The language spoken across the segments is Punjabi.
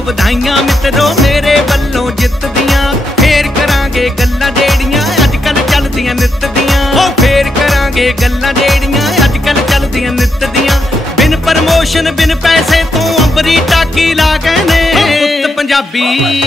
ਮਗਰੋਂ ਮੇਰੇ ਵੱਲੋਂ ਜਿੱਤ ਦੀਆਂ ਫੇਰ ਕਰਾਂਗੇ ਗੱਲਾਂ ਜਿਹੜੀਆਂ ਅੱਜ ਕੱਲ ਚੱਲਦੀਆਂ ਨਿੱਤ ਦੀਆਂ ਉਹ ਫੇਰ ਕਰਾਂਗੇ ਗੱਲਾਂ ਜਿਹੜੀਆਂ ਅੱਜ ਕੱਲ ਚੱਲਦੀਆਂ ਨਿੱਤ ਦੀਆਂ ਬਿਨ ਪ੍ਰਮੋਸ਼ਨ, ਬਿਨ ਪੈਸੇ ਤੋਂ ਅੰਬਰੀ ਟਾਕੀ ਲਾ ਗਏ ਨੇ। ਪੁੱਤ ਪੰਜਾਬੀ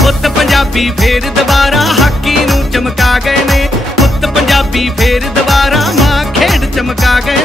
ਪੁੱਤ ਪੰਜਾਬੀ ਫੇਰ ਦੁਬਾਰਾ ਹਾਕੀ ਨੂੰ ਚਮਕਾ ਗਏ ਨੇ। ਪੁੱਤ ਪੰਜਾਬੀ ਫੇਰ ਦੁਬਾਰਾ ਮਾਂ ਖੇਡ ਚਮਕਾ ਗਏ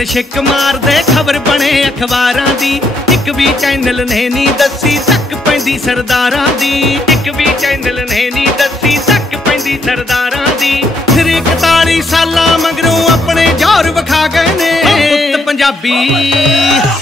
ਕਿਤੇ ਛਿੱਕ ਮਾਰਦੇ ਖਬਰ ਬਣੇ ਅਖਬਾਰਾਂ ਦੀ। ਇੱਕ ਵੀ ਚੈਨਲ ਨੇ ਨਹੀਂ ਦੱਸੀ ਤੱਕ ਪੈਂਦੀ ਸਰਦਾਰਾਂ ਦੀ। ਇੱਕ ਵੀ ਚੈਨਲ ਨੇ ਨਹੀਂ ਦੱਸੀ ਤੱਕ ਪੈਂਦੀ ਸਰਦਾਰਾਂ ਦੀ। ਫਿਰ 41 ਸਾਲਾਂ ਮਗਰੋਂ ਆਪਣੇ ਜੌਰ ਵਿਖਾ ਗਏ ਨੇ। ਪੁੱਤ ਪੰਜਾਬੀ।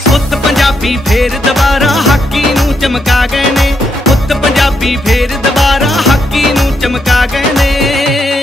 ਪੁੱਤ ਪੰਜਾਬੀ ਫੇਰ ਦੁਬਾਰਾ ਹਾਕੀ ਨੂੰ ਚਮਕਾ ਗਏ ਨੇ। ਪੁੱਤ ਪੰਜਾਬੀ ਫੇਰ ਦੁਬਾਰਾ ਹਾਕੀ ਨੂੰ ਚਮਕਾ ਗਏ ਨੇ।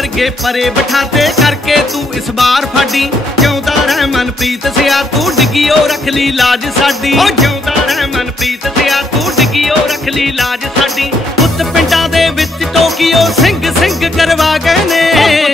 ਵਰਗੇ ਪਰੇ ਬਿਠਾਤੇ ਕਰਕੇ ਤੂੰ ਇਸ ਵਾਰ ਫਾਡੀ। ਜਿਉਂਦਾ ਰਹਿ ਮਨਪ੍ਰੀਤ ਸਿਆ ਤੂੰ ਡਿੱਗੀਓ ਰੱਖ ਲਈ ਲਾਜ ਸਾਡੀ। ਉਹ ਜਿਉਂਦਾ ਰਹਿ ਮਨਪ੍ਰੀਤ ਸਿਆ ਤੂੰ ਡਿੱਗੀਓ ਰੱਖ ਲਈ ਲਾਜ ਸਾਡੀ। ਪੁੱਤ ਪਿੰਡਾਂ ਦੇ ਵਿੱਚ ਟੋਕੀਓ ਸਿੰਘ ਸਿੰਘ ਕਰਵਾ ਗਏ ਨੇ।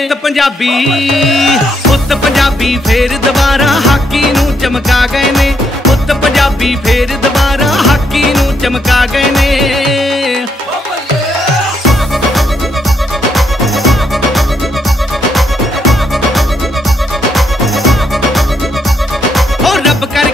ਪੁੱਤ ਪੰਜਾਬੀ। ਪੁੱਤ ਪੰਜਾਬੀ ਫੇਰ ਦੁਬਾਰਾ ਹਾਕੀ ਨੂੰ ਚਮਕਾ ਗਏ ਨੇ। ਪੁੱਤ ਪੰਜਾਬੀ ਫੇਰ ਦੁਬਾਰਾ ਹਾਕੀ ਨੂੰ ਚਮਕਾ ਗਏ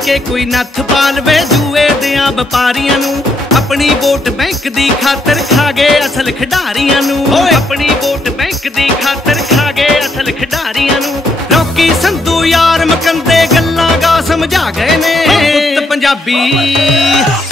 ਕਰਕੇ ਕੋਈ ਨੱਥ ਪਾਲਵੇ ਜੂਏ ਦਿਆਂ ਵਪਾਰੀਆਂ ਨੂੰ। ਆਪਣੀ ਵੋਟ ਬੈਂਕ ਦੀ ਖਾਤਰ ਖਾ ਗਏ ਅਸਲ ਖਿਡਾਰੀਆਂ ਨੂੰ। ਆਪਣੀ ਵੋਟ ਬੈਂਕ ਦੀ ਖਾਤਰ ਖਾ ਗਏ ਅਸਲ ਖਿਡਾਰੀਆਂ ਨੂੰ। ਰੋਕੀ ਸੰਧੂ ਯਾਰ ਮਕੰਦੇ ਗੱਲਾਂ ਗਾ ਸਮਝਾ ਗਏ ਨੇ। ਪੁੱਤ ਪੰਜਾਬੀ।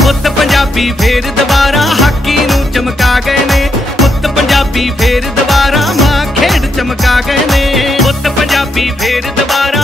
ਪੁੱਤ ਪੰਜਾਬੀ ਫੇਰ ਦੁਬਾਰਾ ਹਾਕੀ ਨੂੰ ਚਮਕਾ ਗਏ ਨੇ। ਪੁੱਤ ਪੰਜਾਬੀ ਫੇਰ ਦੁਬਾਰਾ ਮਾਂ ਖੇਡ ਚਮਕਾ ਗਏ ਨੇ। ਪੁੱਤ ਪੰਜਾਬੀ ਫੇਰ ਦੁਬਾਰਾ